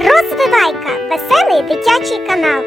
Розвивайка веселий дитячий канал.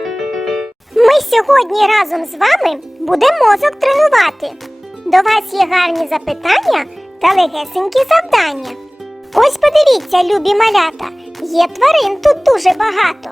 Ми сьогодні разом з вами будемо мозок тренувати. До вас є гарні запитання та легесенькі завдання. Ось подивіться, любі малята, є тварин тут дуже багато.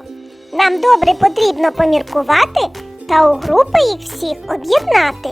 Нам добре потрібно поміркувати та у групи їх всіх об'єднати.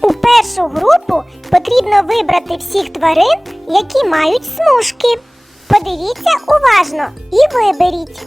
У першу групу потрібно вибрати всіх тварин, які мають смужки. Подивіться уважно і виберіть.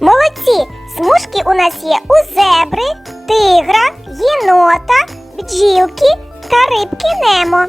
Молодці! Смужки у нас є у зебри, тигра, єнота, бджілки та рибки Немо.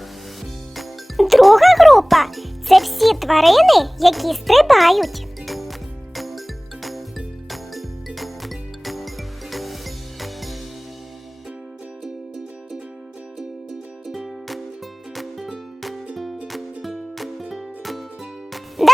Друга група це всі тварини, які стрибають.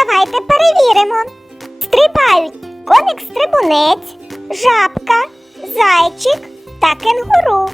Давайте перевіримо. Стрибають коник-стрибунець, жабка, зайчик та кенгуру.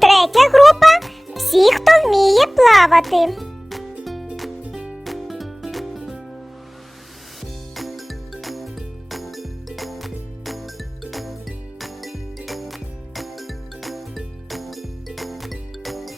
Третя група всі, хто вміє плавати.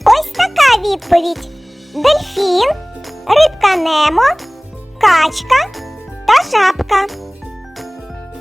Ось така відповідь: дельфін, рибка Немо, качка та жабка.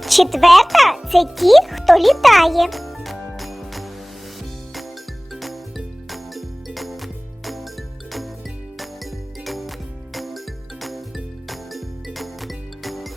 Четверта це ті, хто літає.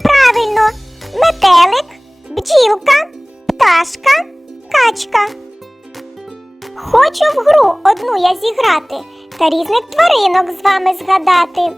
Правильно, метелик, бджілка, пташка, качка. Хочу в гру одну я зіграти та різних тваринок з вами згадати.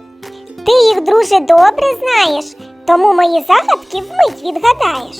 Ти їх дуже добре знаєш, тому мої загадки вмить відгадаєш.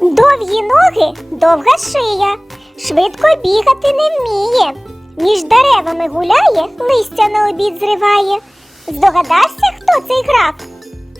Довгі ноги, довга шия, швидко бігати не вміє. Між деревами гуляє, листя на обід зриває. Здогадався, хто цей граф?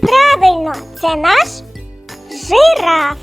Правильно, це наш жираф.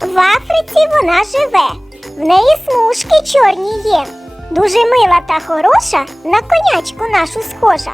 В Африці вона живе, в неї смужки чорні є. Дуже мила та хороша, на конячку нашу схожа.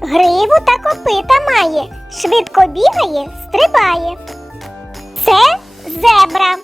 Гриву та копита має, швидко бігає, стрибає. Це зебра.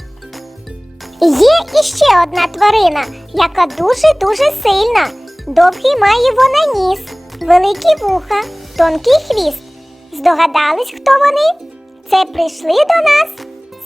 Є іще одна тварина, яка дуже-дуже сильна. Довгий має вона ніс, великі вуха, тонкий хвіст. Здогадались, хто вони? Це прийшли до нас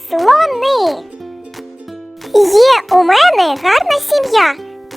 слони. Є у мене гарна сім'я,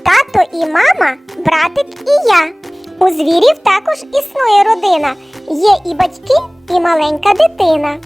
тато і мама, братик і я. У звірів також існує родина. Є і батьки, і маленька дитина.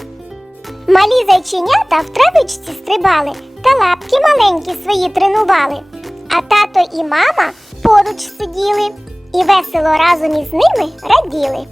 Малі зайченята в травичці стрибали та лапки маленькі свої тренували. А тато і мама поруч сиділи і весело разом із ними раділи.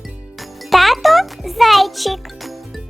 Тато зайчик,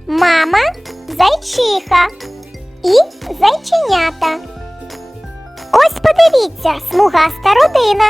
мама зайчиха і зайченята. Ось подивіться, смугаста родина.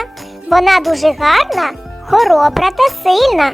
Вона дуже гарна, хоробра та сильна.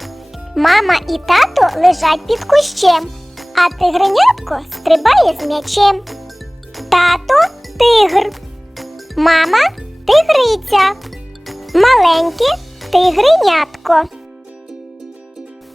Мама і тато лежать під кущем, а тигренятко стрибає з м'ячем. Тато тигр, мама тигриця, маленьке тигренятко.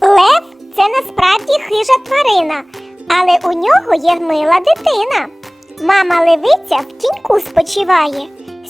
Лев це насправді хижа тварина, але у нього є мила дитина. Мама левиця в тіньку спочиває,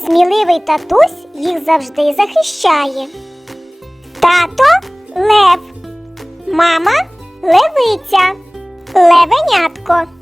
сміливий татусь їх завжди захищає. Тато лев, мама левиця, левенятко.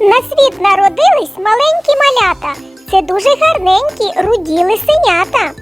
На світ народились маленькі малята. Це дуже гарненькі руді лисенята.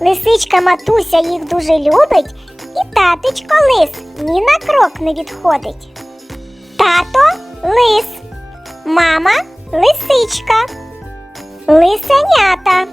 Лисичка матуся їх дуже любить, і татечко лис ні на крок не відходить. Тато лис, мама лисичка, лисенята.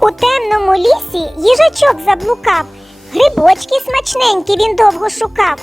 У темному лісі їжачок заблукав, грибочки смачненькі він довго шукав.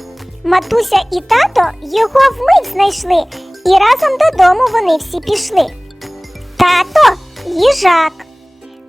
Матуся і тато його вмить знайшли, і разом додому вони всі пішли. Тато їжак,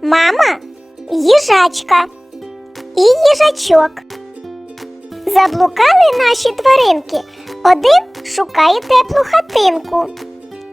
мама їжачка і їжачок. Заблукали наші тваринки. Один шукає теплу хатинку,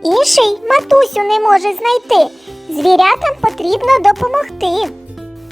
інший матусю не може знайти. Звірятам потрібно допомогти.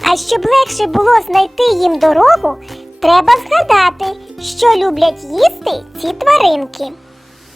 А щоб легше було знайти їм дорогу, треба згадати, що люблять їсти ці тваринки.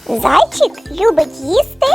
Зайчик любить їсти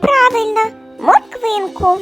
правильно морквинку.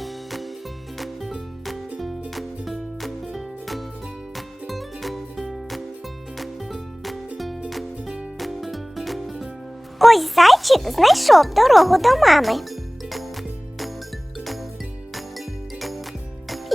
Ось зайчик знайшов дорогу до мами.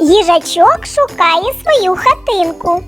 Їжачок шукає свою хатинку.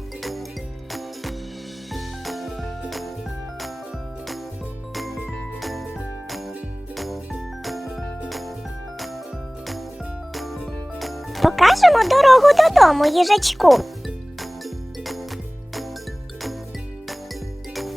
Покажемо дорогу додому їжачку.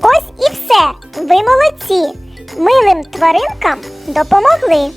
Ось і все. Ви молодці. Милим тваринкам допомогли.